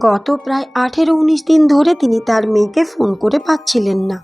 গত প্রায় আঠেরো উনিশ দিন ধরে তিনি তার মেয়েকে ফোন করে পাচ্ছিলেন না।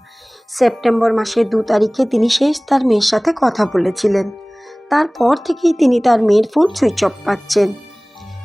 সেপ্টেম্বর মাসের দু তারিখে তিনি শেষ তার মেয়ের সাথে কথা বলেছিলেন। তারপর থেকেই তিনি তার মেয়ের ফোন সুইচ অফ পাচ্ছেন।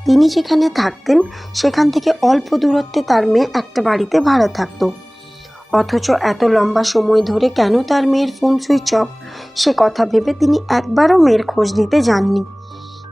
তিনি যেখানে থাকতেন, সেখান থেকে অল্প দূরত্বে তার মেয়ে একটা বাড়িতে ভাড়া থাকতো। অথচ এত লম্বা সময় ধরে কেন তার মেয়ের ফোন সুইচ অফ? সে কথা ভেবে তিনি একবারও মেয়ের খোঁজ নিতে যাননি।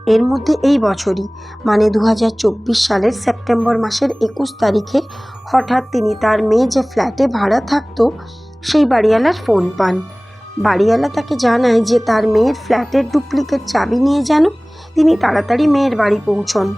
এর মধ্যে এই বছরই মানে দু হাজার চব্বিশ সালের সেপ্টেম্বর মাসের একুশ তারিখে হঠাৎ তিনি তার মেয়ে যে ফ্ল্যাটে ভাড়া থাকতো, সেই বাড়িওয়ালার ফোন পান। বাড়িওয়ালা তাকে জানায় যে তার মেয়ের ফ্ল্যাটের ডুপ্লিকেট চাবি নিয়ে যেন তিনি তাড়াতাড়ি মেয়ের বাড়ি পৌঁছন।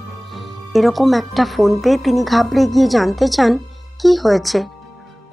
এরকম একটা ফোন পেয়ে তিনি ঘাবড়ে গিয়ে জানতে চান, কি হয়েছে?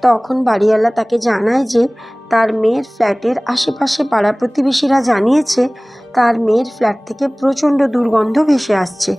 তখন বাড়িওয়ালা তাকে জানায় যে তার মেয়ের ফ্ল্যাটের আশেপাশে পাড়া প্রতিবেশীরা জানিয়েছে তার মেয়ের ফ্ল্যাট থেকে প্রচণ্ড দুর্গন্ধ ভেসে আসছে।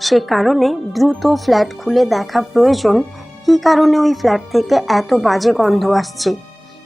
সে কারণে দ্রুত ফ্ল্যাট খুলে দেখা প্রয়োজন। কী কারণে ওই ফ্ল্যাট থেকে এত বাজে গন্ধ আসছে?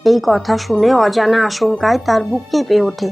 এই কথা শুনে অজানা আশঙ্কায় তার বুক কেঁপে ওঠে।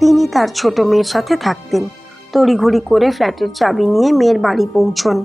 তিনি তার ছোট মেয়ের সাথে থাকতেন। তড়িঘড়ি করে ফ্ল্যাটের চাবি নিয়ে মেয়ের বাড়ি পৌঁছন।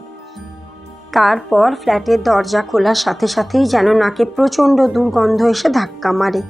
তারপর ফ্ল্যাটের দরজা খোলার সাথে সাথেই যেন নাকে প্রচণ্ড দুর্গন্ধ এসে ধাক্কা মারে।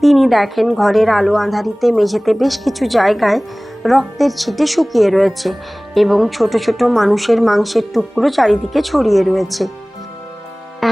তিনি দেখেন ঘরের আলো আঁধারিতে মেঝেতে বেশ কিছু জায়গায় রক্তের ছিটে শুকিয়ে রয়েছে এবং ছোট ছোট মানুষের মাংসের টুকরো চারিদিকে ছড়িয়ে রয়েছে।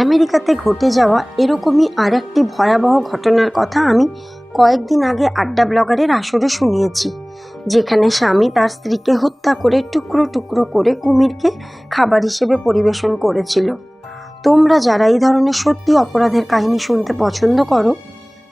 আমেরিকাতে ঘটে যাওয়া এরকমই আর একটি ভয়াবহ ঘটনার কথা আমি কয়েকদিন আগে আড্ডা ব্লগারের আসরে শুনিয়েছি, যেখানে স্বামী তার স্ত্রীকে হত্যা করে টুকরো টুকরো করে কুমিরকে খাবার হিসেবে পরিবেশন করেছিল। তোমরা যারা এই ধরনের সত্যি অপরাধের কাহিনী শুনতে পছন্দ করো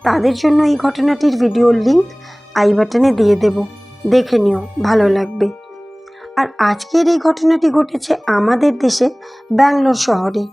তাদের জন্য এই ঘটনাটির ভিডিওর লিংক আই বাটনে দিয়ে দেব। দেখে নিও, ভালো লাগবে। আর আজকের এই ঘটনাটি ঘটেছে আমাদের দেশে, ব্যাঙ্গালোর শহরে।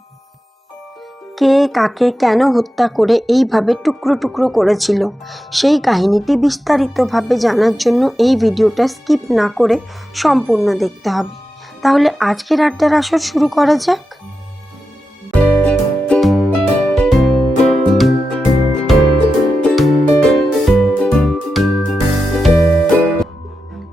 কে কাকে কেন হত্যা করে এইভাবে টুকরো টুকরো করেছিল, সেই কাহিনীটি বিস্তারিতভাবে জানার জন্য এই ভিডিওটা স্কিপ না করে সম্পূর্ণ দেখতে হবে। তাহলে আজকের আড্ডার আসর শুরু করা যাক।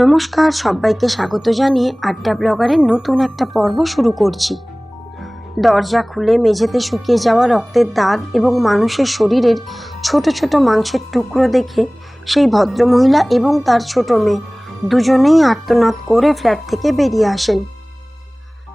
নমস্কার, সবাইকে স্বাগত জানিয়ে আড্ডা ব্লগারের নতুন একটা পর্ব শুরু করছি। দরজা খুলে মেঝেতে শুকিয়ে যাওয়া রক্তের দাগ এবং মানুষের শরীরের ছোট ছোট মাংসের টুকরো দেখে সেই ভদ্রমহিলা এবং তার ছোট মেয়ে দুজনেই আর্তনাদ করে ফ্ল্যাট থেকে বেরিয়ে আসেন।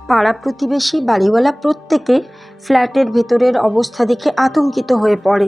পাড়া প্রতিবেশী বাড়িওয়ালা প্রত্যেকে ফ্ল্যাটের ভেতরের অবস্থা দেখে আতঙ্কিত হয়ে পড়ে।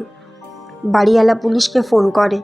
বাড়িওয়ালা পুলিশকে ফোন করে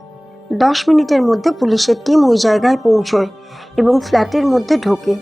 দশ মিনিটের মধ্যে পুলিশের টিম ওই জায়গায় পৌঁছয় এবং ফ্ল্যাটের মধ্যে ঢোকে।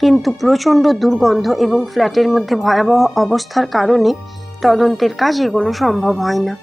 কিন্তু প্রচণ্ড দুর্গন্ধ এবং ফ্ল্যাটের মধ্যে ভয়াবহ অবস্থার কারণে তদন্তের কাজ এগোনো সম্ভব হয় না।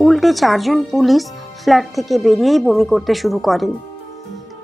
উল্টে চারজন পুলিশ ফ্ল্যাট থেকে বেরিয়েই বমি করতে শুরু করেন।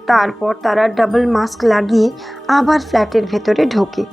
তারপর তারা ডাবল মাস্ক লাগিয়ে আবার ফ্ল্যাটের ভেতরে ঢোকে।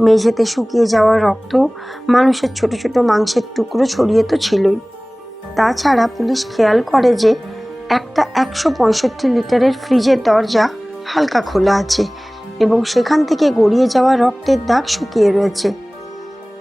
মেঝেতে শুকিয়ে যাওয়া রক্ত মানুষের ছোট ছোট মাংসের টুকরো ছড়িয়ে তো ছিলই। তাছাড়া পুলিশ খেয়াল করে যে একটা একশো পঁয়ষট্টি লিটারের ফ্রিজের দরজা হালকা খোলা আছে এবং সেখান থেকে গড়িয়ে যাওয়া রক্তের দাগ শুকিয়ে রয়েছে।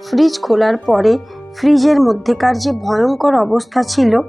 ফ্রিজ খোলার পরে ফ্রিজের মধ্যেকার যে ভয়ঙ্কর অবস্থা ছিল,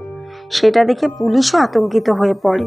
সেটা দেখে পুলিশও আতঙ্কিত হয়ে পড়ে।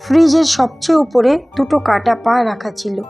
ফ্রিজের সবচেয়ে উপরে দুটো কাটা পা রাখা ছিল।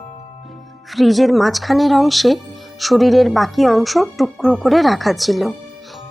ফ্রিজের মাঝখানের অংশে শরীরের বাকি অংশ টুকরো করে রাখা ছিল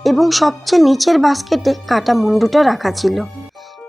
এবং সবচেয়ে নিচের বাস্কেটে কাটা মুন্ডুটা রাখা ছিল।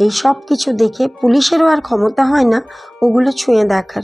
এই সব কিছু দেখে পুলিশেরও আর ক্ষমতা হয় না ওগুলো ছুঁয়ে দেখার।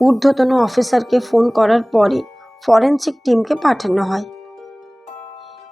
ঊর্ধ্বতন অফিসারকে ফোন করার পরে ফরেন্সিক টিমকে পাঠানো হয়।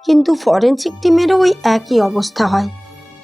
কিন্তু ফরেন্সিক টিমেরও ওই একই অবস্থা হয়।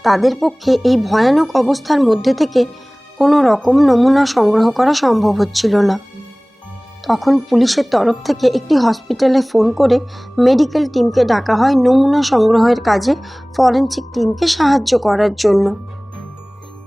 তাদের পক্ষে এই ভয়ানক অবস্থার মধ্যে থেকে কোনো রকম নমুনা সংগ্রহ করা সম্ভব হচ্ছিল না। তখন পুলিশের তরফ থেকে একটি হসপিটালে ফোন করে মেডিকেল টিমকে ডাকা হয় নমুনা সংগ্রহের কাজে ফরেন্সিক টিমকে সাহায্য করার জন্য।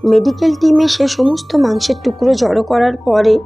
মেডিকেল টিমে সে সমস্ত মাংসের টুকরো জড়ো করার পরে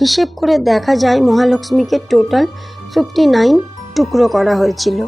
হিসেব করে দেখা যায় মহালক্ষ্মীকে টোটাল ফিফটি নাইন টুকরো করা হয়েছিল।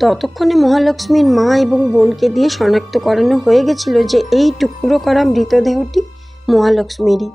ততক্ষণে মহালক্ষ্মীর মা এবং বোনকে দিয়ে শনাক্ত করানো হয়ে গেছিল যে এই টুকরো করা মৃতদেহটি মহালক্ষ্মীরই।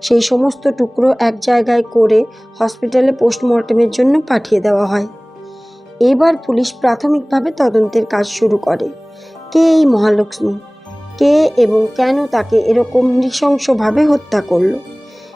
সেই সমস্ত টুকরো এক জায়গায় করে হসপিটালে পোস্টমর্টমের জন্য পাঠিয়ে দেওয়া হয়। এবার পুলিশ প্রাথমিকভাবে তদন্তের কাজ শুরু করে। কে এই মহালক্ষ্মী? কে এবং কেন তাকে এরকম নৃশংসভাবে হত্যা করল?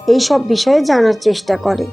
এই সব বিষয়ে জানার চেষ্টা করে।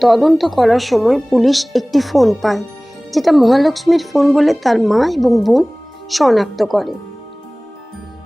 তদন্ত করার সময় পুলিশ একটি ফোন পায়, যেটা মহালক্ষ্মীর ফোন বলে তার মা এবং বোন শনাক্ত করে।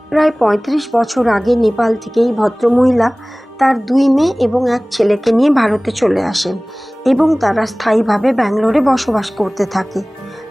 প্রায় পঁয়ত্রিশ বছর আগে নেপাল থেকে এই ভদ্রমহিলা তার দুই মেয়ে এবং এক ছেলেকে নিয়ে ভারতে চলে আসেন এবং তারা স্থায়ীভাবে ব্যাঙ্গালোরে বসবাস করতে থাকে।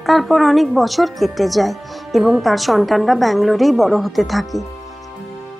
তারপর অনেক বছর কেটে যায় এবং তার সন্তানরা ব্যাঙ্গালোরেই বড় হতে থাকে।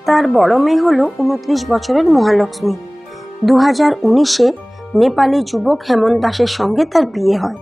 তার বড় মেয়ে হলো উনত্রিশ বছরের মহালক্ষ্মী। দু হাজার উনিশে নেপালি যুবক হেমন্ত দাসের সঙ্গে তার বিয়ে হয়।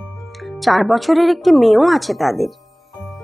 চার বছরের একটি মেয়েও আছে তাদের।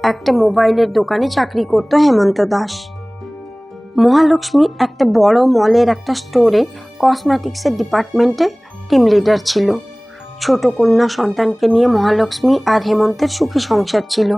একটা মোবাইলের দোকানে চাকরি করতো হেমন্ত দাস। মহালক্ষ্মী একটা বড় মলের একটা স্টোরে কসমেটিক্সের ডিপার্টমেন্টে টিম লিডার ছিল। ছোট কন্যা সন্তানকে নিয়ে মহালক্ষ্মী আর হেমন্তের সুখী সংসার ছিল।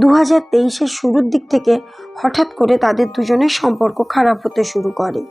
দু হাজার তেইশের শুরুর দিক থেকে হঠাৎ করে তাদের দুজনের সম্পর্ক খারাপ হতে শুরু করে।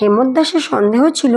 হেমন্ত দাসের সন্দেহ ছিল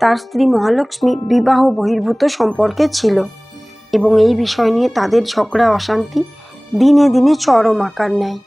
তার স্ত্রী মহালক্ষ্মী বিবাহ বহির্ভূত সম্পর্কে ছিল এবং এই বিষয় নিয়ে তাদের ঝগড়া, অশান্তি দিনে দিনে চরম আকার নেয়।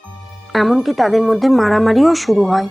এমনকি তাদের মধ্যে মারামারিও শুরু হয়।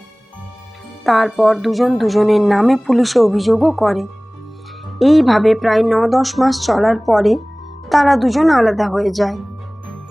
তারপর দুজন দুজনের নামে পুলিশে অভিযোগও করে। এইভাবে প্রায় ন দশ মাস চলার পরে তারা দুজন আলাদা হয়ে যায়।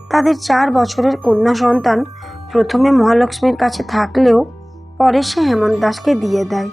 তাদের চার বছরের কন্যা সন্তান প্রথমে মহালক্ষ্মীর কাছে থাকলেও পরে সে হেমন্ত দাসকে দিয়ে দেয়।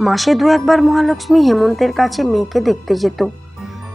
মাসে দু একবার মহালক্ষ্মী হেমন্তের কাছে মেয়েকে দেখতে যেত।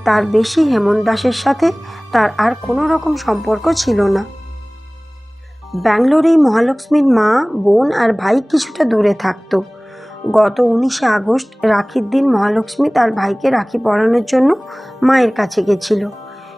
তার বেশি হেমন্ত দাসের সাথে তার আর কোনো রকম সম্পর্ক ছিল না। ব্যাঙ্গালোরেই মহালক্ষ্মীর মা, বোন আর ভাই কিছুটা দূরে থাকতো। গত উনিশে আগস্ট রাখির দিন মহালক্ষ্মী তার ভাইকে রাখি পরানোর জন্য মায়ের কাছে গেছিল।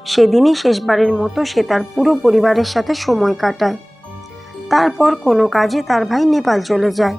সেদিনই শেষবারের মতো সে তার পুরো পরিবারের সাথে সময় কাটায়। তারপর কোনো কাজে তার ভাই নেপাল চলে যায়।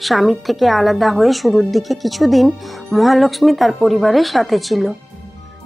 স্বামীর থেকে আলাদা হয়ে শুরুর দিকে কিছুদিন মহালক্ষ্মী তার পরিবারের সাথে ছিল।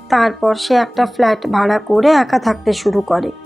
তারপর সে একটা ফ্ল্যাট ভাড়া করে একা থাকতে শুরু করে।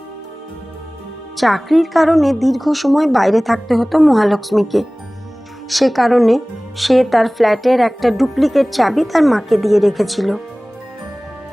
চাকরির কারণে দীর্ঘ সময় বাইরে থাকতে হতো মহালক্ষ্মীকে। সে কারণে সে তার ফ্ল্যাটের একটা ডুপ্লিকেট চাবি তার মাকে দিয়ে রেখেছিল।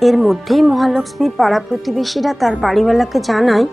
এর মধ্যেই মহালক্ষ্মীর পাড়া প্রতিবেশীরা তার বাড়িওয়ালাকে জানায়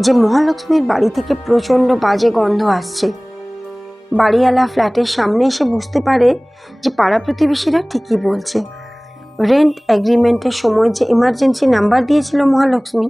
যে মহালক্ষ্মীর বাড়ি থেকে প্রচণ্ড বাজে গন্ধ আসছে। বাড়িওয়ালা ফ্ল্যাটের সামনে এসে বুঝতে পারে যে পাড়া প্রতিবেশীরা ঠিকই বলছে। রেন্ট এগ্রিমেন্টের সময় যে এমার্জেন্সি নাম্বার দিয়েছিল মহালক্ষ্মী,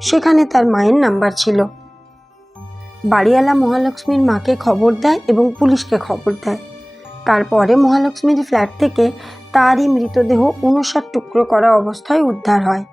সেখানে তার মায়ের নাম্বার ছিল। বাড়িওয়ালা মহালক্ষ্মীর মাকে খবর দেয় এবং পুলিশকে খবর দেয়। তারপরে মহালক্ষ্মীর ফ্ল্যাট থেকে তারই মৃতদেহ উনষাট টুকরো করা অবস্থায় উদ্ধার হয়।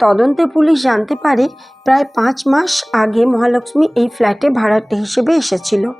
তদন্তে পুলিশ জানতে পারে, প্রায় পাঁচ মাস আগে মহালক্ষ্মী এই ফ্ল্যাটে ভাড়াটে হিসেবে এসেছিল।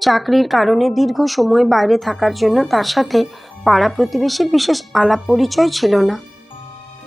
চাকরির কারণে দীর্ঘ সময় বাইরে থাকার জন্য তার সাথে পাড়া প্রতিবেশীর বিশেষ আলাপ পরিচয় ছিল না।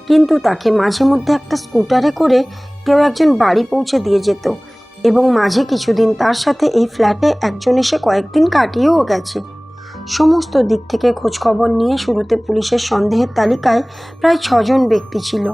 কিন্তু তাকে মাঝে মধ্যে একটা স্কুটারে করে কেউ একজন বাড়ি পৌঁছে দিয়ে যেত। এবং মাঝে কিছুদিন তার সাথে এই ফ্ল্যাটে একজন এসে কয়েকদিন কাটিয়েও গেছে। সমস্ত দিক থেকে খোঁজখবর নিয়ে শুরুতে পুলিশের সন্দেহের তালিকায় প্রায় ছজন ব্যক্তি ছিল।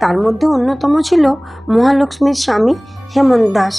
তার মধ্যে অন্যতম ছিল মহালক্ষ্মীর স্বামী হেমন্ত দাস,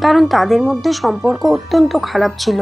কারণ তাদের মধ্যে সম্পর্ক অত্যন্ত খারাপ ছিল।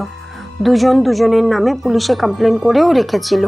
দুজন দুজনের নামে পুলিশে কমপ্লেন করেও রেখেছিল।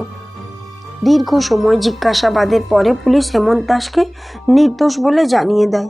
দীর্ঘ সময় জিজ্ঞাসাবাদের পরে পুলিশ হেমন্ত দাসকে নির্দোষ বলে জানিয়ে দেয়।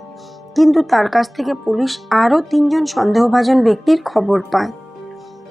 কিন্তু তার কাছ থেকে পুলিশ আরও তিনজন সন্দেহভাজন ব্যক্তির খবর পায়।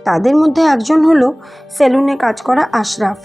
তাদের মধ্যে একজন হলো সেলুনে কাজ করা আশরাফ,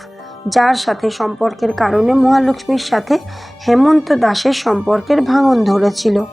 যার সাথে সম্পর্কের কারণে মহালক্ষ্মীর সাথে হেমন্ত দাসের সম্পর্কের ভাঙন ধরেছিল।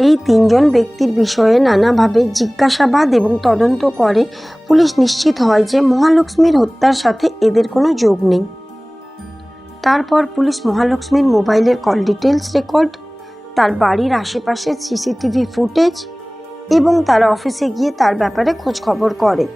এই তিনজন ব্যক্তির বিষয়ে নানাভাবে জিজ্ঞাসাবাদ এবং তদন্ত করে পুলিশ নিশ্চিত হয় যে মহালক্ষ্মীর হত্যার সাথে এদের কোনো যোগ নেই। তারপর পুলিশ মহালক্ষ্মীর মোবাইলের কল ডিটেলস রেকর্ড তার বাড়ির আশেপাশে সিসিটিভি ফুটেজ এবং তার অফিসে গিয়ে তার ব্যাপারে খোঁজ খবর করে।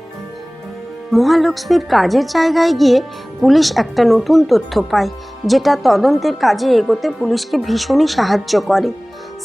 মহালক্ষ্মীর কাজের জায়গায় গিয়ে পুলিশ একটা নতুন তথ্য পায়, যেটা তদন্তের কাজে এগোতে পুলিশকে ভীষণই সাহায্য করে।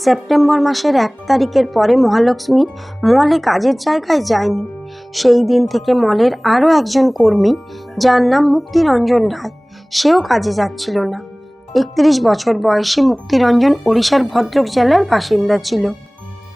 সেপ্টেম্বর মাসের এক তারিখের পরে মহালক্ষ্মী মলে কাজের জায়গায় যায়নি। সেই দিন থেকে মলের আরও একজন কর্মী, যার নাম মুক্তিরঞ্জন রায়, সেও কাজে যাচ্ছিল না। একত্রিশ বছর বয়সী মুক্তিরঞ্জন ওড়িশার ভদ্রক জেলার বাসিন্দা ছিল।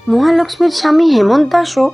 মহালক্ষ্মীর স্বামী হেমন্ত দাসও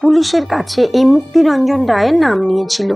পুলিশের কাছে এই মুক্তিরঞ্জন রায়ের নাম নিয়েছিল।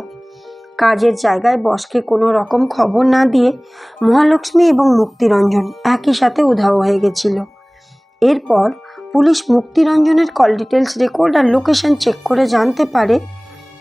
কাজের জায়গায় বসকে কোনো রকম খবর না দিয়ে মহালক্ষ্মী এবং মুক্তিরঞ্জন একই সাথে উধাও হয়ে গেছিল। এরপর পুলিশ মুক্তিরঞ্জনের কল ডিটেলস রেকর্ড আর লোকেশন চেক করে জানতে পারে,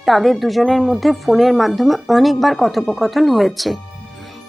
তাদের দুজনের মধ্যে ফোনের মাধ্যমে অনেকবার কথোপকথন হয়েছে।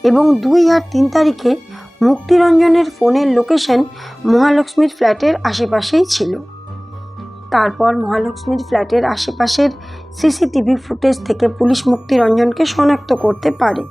এবং দুই আর তিন তারিখে মুক্তিরঞ্জনের ফোনের লোকেশন মহালক্ষ্মীর ফ্ল্যাটের আশেপাশেই ছিল। তারপর মহালক্ষ্মীর ফ্ল্যাটের আশেপাশের সিসিটিভি ফুটেজ থেকে পুলিশ মুক্তিরঞ্জনকে শনাক্ত করতে পারে।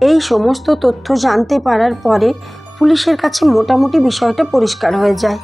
এই সমস্ত তথ্য জানতে পারার পরে পুলিশের কাছে মোটামুটি বিষয়টা পরিষ্কার হয়ে যায়।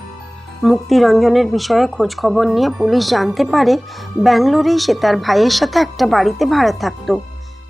মুক্তিরঞ্জনের বিষয়ে খোঁজ খবর নিয়ে পুলিশ জানতে পারে, ব্যাঙ্গালোরেই সে তার ভাইয়ের সাথে একটা বাড়িতে ভাড়া থাকতো।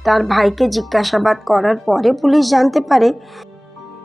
তার ভাইকে জিজ্ঞাসাবাদ করার পরে পুলিশ জানতে পারে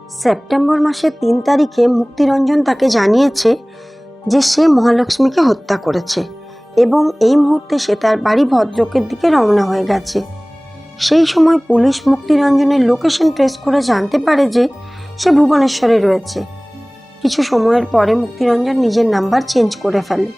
সেপ্টেম্বর মাসের তিন তারিখে মুক্তিরঞ্জন তাকে জানিয়েছে যে সে মহালক্ষ্মীকে হত্যা করেছে এবং এই মুহূর্তে সে তার বাড়ি ভদ্রকের দিকে রওনা হয়ে গেছে। সেই সময় পুলিশ মুক্তিরঞ্জনের লোকেশন ট্রেস করে জানতে পারে যে সে ভুবনেশ্বরে রয়েছে। কিছু সময়ের পরে মুক্তিরঞ্জন নিজের নাম্বার চেঞ্জ করে ফেলে।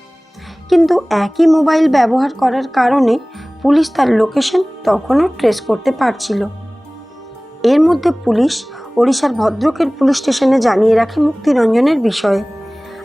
কিন্তু একই মোবাইল ব্যবহার করার কারণে পুলিশ তার লোকেশন তখনও ট্রেস করতে পারছিল। এর মধ্যে পুলিশ ওড়িশার ভদ্রকের পুলিশ স্টেশনে জানিয়ে রাখে মুক্তিরঞ্জনের বিষয়ে।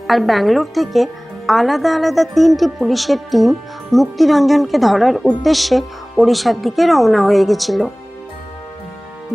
আর ব্যাঙ্গালোর থেকে আলাদা আলাদা তিনটি পুলিশের টিম মুক্তিরঞ্জনকে ধরার উদ্দেশ্যে ওড়িশার দিকে রওনা হয়ে গেছিল।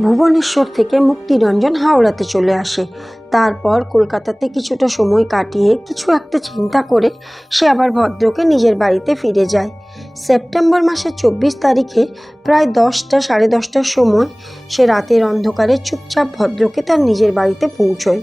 ভুবনেশ্বর থেকে মুক্তিরঞ্জন হাওড়াতে চলে আসে। তারপর কলকাতাতে কিছুটা সময় কাটিয়ে কিছু একটা চিন্তা করে সে আবার ভদ্রকে নিজের বাড়িতে ফিরে যায়। সেপ্টেম্বর মাসের চব্বিশ তারিখে প্রায় দশটা, সাড়ে দশটার সময় সে রাতের অন্ধকারে চুপচাপ ভদ্রকে তার নিজের বাড়িতে পৌঁছয়।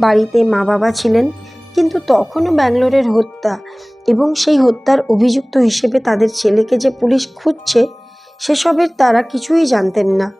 বাড়িতে মা বাবা ছিলেন, কিন্তু তখনও ব্যাঙ্গালোরের হত্যা এবং সেই হত্যার অভিযুক্ত হিসেবে তাদের ছেলেকে যে পুলিশ খুঁজছে, সেসবের তারা কিছুই জানতেন না।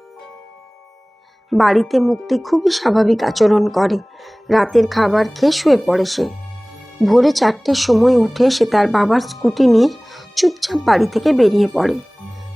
বাড়িতে মুক্তি খুবই স্বাভাবিক আচরণ করে। রাতের খাবার খেয়ে শুয়ে পড়ে সে। ভোরে চারটের সময় উঠে সে তার বাবার স্কুটি নিয়ে চুপচাপ বাড়ি থেকে বেরিয়ে পড়ে।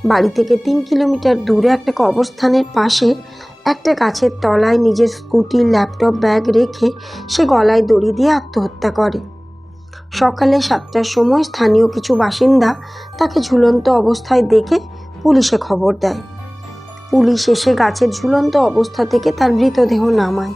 বাড়ি থেকে তিন কিলোমিটার দূরে একটা কবরস্থানের পাশে একটা গাছের তলায় নিজের স্কুটি, ল্যাপটপ, ব্যাগ রেখে সে গলায় দড়ি দিয়ে আত্মহত্যা করে। সকালে সাতটার সময় স্থানীয় কিছু বাসিন্দা তাকে ঝুলন্ত অবস্থায় দেখে পুলিশে খবর দেয়। পুলিশ এসে গাছের ঝুলন্ত অবস্থা থেকে তার মৃতদেহ নামায়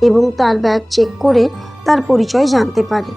এবং তার ব্যাগ চেক করে তার পরিচয় জানতে পারে।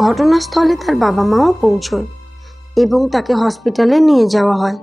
ঘটনাস্থলে তার বাবা মাও পৌঁছয়। এবং তাকে হসপিটালে নিয়ে যাওয়া হয়।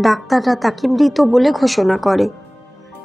ডাক্তাররা তাকে মৃত বলে ঘোষণা করে।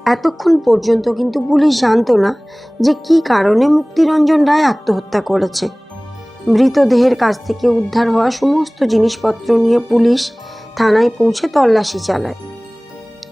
এতক্ষণ পর্যন্ত কিন্তু পুলিশ জানতো না যে কী কারণে মুক্তিরঞ্জন রায় আত্মহত্যা করেছে। মৃতদেহের কাছ থেকে উদ্ধার হওয়া সমস্ত জিনিসপত্র নিয়ে পুলিশ থানায় পৌঁছে তল্লাশি চালায়।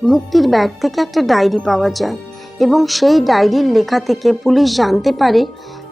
মুক্তির ব্যাগ থেকে একটা ডায়েরি পাওয়া যায় এবং সেই ডায়েরির লেখা থেকে পুলিশ জানতে পারে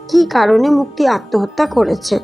কী কারণে মুক্তি আত্মহত্যা করেছে।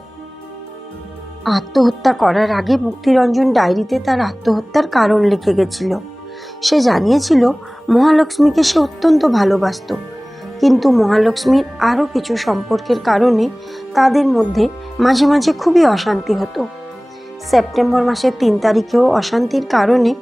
আত্মহত্যা করার আগে মুক্তিরঞ্জন ডায়েরিতে তার আত্মহত্যার কারণ লিখে গেছিল। সে জানিয়েছিল, মহালক্ষ্মীকে সে অত্যন্ত ভালোবাসত। কিন্তু মহালক্ষ্মীর আরও কিছু সম্পর্কের কারণে তাদের মধ্যে মাঝে মাঝে খুবই অশান্তি হতো। সেপ্টেম্বর মাসের তিন তারিখেও অশান্তির কারণে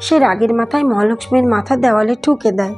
সে রাগের মাথায় মহালক্ষ্মীর মাথা দেওয়ালে ঠুকে দেয়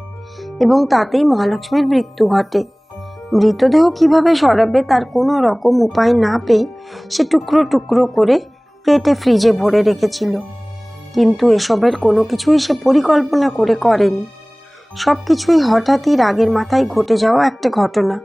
এবং তাতেই মহালক্ষ্মীর মৃত্যু ঘটে। মৃতদেহ কীভাবে সরাবে তার কোনো রকম উপায় না পেয়ে সে টুকরো টুকরো করে কেটে ফ্রিজে ভরে রেখেছিল। কিন্তু এসবের কোনো কিছুই সে পরিকল্পনা করে করেনি। সব কিছুই হঠাৎই রাগের মাথায় ঘটে যাওয়া একটা ঘটনা।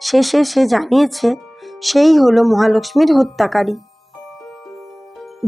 শেষে সে জানিয়েছে, সেই হলো মহালক্ষ্মীর হত্যাকারী।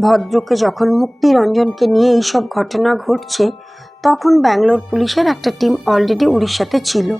ভদ্রকে যখন মুক্তিরঞ্জনকে নিয়ে এইসব ঘটনা ঘটছে, তখন ব্যাঙ্গালোর পুলিশের একটা টিম অলরেডি উড়িষ্যাতে ছিল।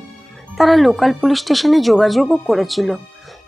তারা লোকাল পুলিশ স্টেশনে যোগাযোগও করেছিল।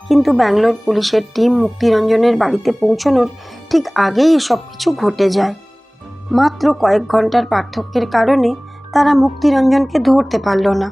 কিন্তু ব্যাঙ্গালোর পুলিশের টিম মুক্তিরঞ্জনের বাড়িতে পৌঁছানোর ঠিক আগেই এসব কিছু ঘটে যায়। মাত্র কয়েক ঘণ্টার পার্থক্যের কারণে তারা মুক্তিরঞ্জনকে ধরতে পারল না।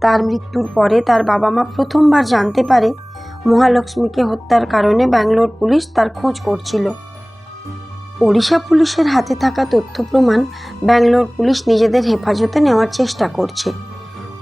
তার মৃত্যুর পরে তার বাবা মা প্রথমবার জানতে পারে মহালক্ষ্মীকে হত্যার কারণে ব্যাঙ্গালোর পুলিশ তার খোঁজ করছিল। ওড়িশা পুলিশের হাতে থাকা তথ্য প্রমাণ ব্যাঙ্গালোর পুলিশ নিজেদের হেফাজতে নেওয়ার চেষ্টা করছে।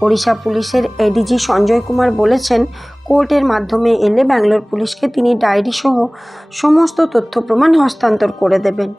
ওড়িশা পুলিশের এডিজি সঞ্জয় কুমার বলেছেন, কোর্টের মাধ্যমে এলে ব্যাঙ্গালোর পুলিশকে তিনি ডায়েরি সহ সমস্ত তথ্য প্রমাণ হস্তান্তর করে দেবেন।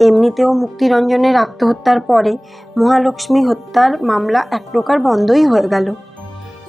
এমনিতেও মুক্তিরঞ্জনের আত্মহত্যার পরে মহালক্ষ্মী হত্যার মামলা এক প্রকার বন্ধই হয়ে গেল।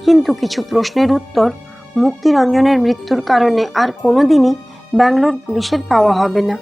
কিন্তু কিছু প্রশ্নের উত্তর মুক্তিরঞ্জনের মৃত্যুর কারণে আর কোনো দিনই ব্যাঙ্গালোর পুলিশের পাওয়া হবে না।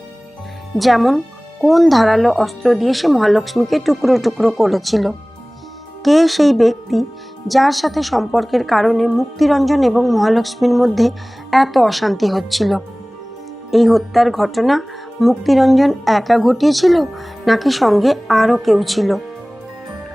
যেমন, কোন ধারালো অস্ত্র দিয়ে সে মহালক্ষ্মীকে টুকরো টুকরো করেছিল? কে সেই ব্যক্তি যার সাথে সম্পর্কের কারণে মুক্তিরঞ্জন এবং মহালক্ষ্মীর মধ্যে এত অশান্তি হচ্ছিল? এই হত্যার ঘটনা মুক্তিরঞ্জন একা ঘটিয়েছিল নাকি সঙ্গে আরও কেউ ছিল?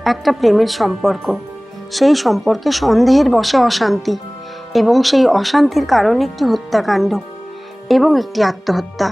একটা প্রেমের সম্পর্ক, সেই সম্পর্কে সন্দেহের বসে অশান্তি এবং সেই অশান্তির কারণে একটি হত্যাকাণ্ড এবং একটি আত্মহত্যা।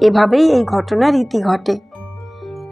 এভাবেই এই ঘটনার ইতি ঘটে।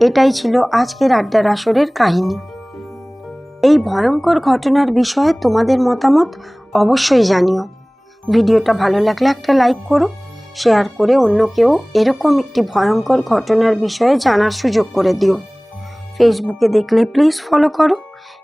এটাই ছিল আজকের আড্ডার আসরের কাহিনী। এই ভয়ঙ্কর ঘটনার বিষয়ে তোমাদের মতামত অবশ্যই জানিও। ভিডিওটা ভালো লাগলে একটা লাইক করো, শেয়ার করে অন্য কেউ এরকম একটি ভয়ঙ্কর ঘটনার বিষয়ে জানার সুযোগ করে দিও। ফেসবুকে দেখলে প্লিজ ফলো করো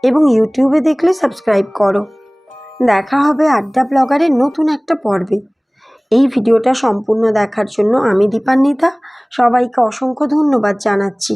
এবং ইউটিউবে দেখলে সাবস্ক্রাইব করো। দেখা হবে আড্ডা ব্লগারের নতুন একটা পর্বে। এই ভিডিওটা সম্পূর্ণ দেখার জন্য আমি দীপান্বিতা, সবাইকে অসংখ্য ধন্যবাদ জানাচ্ছি।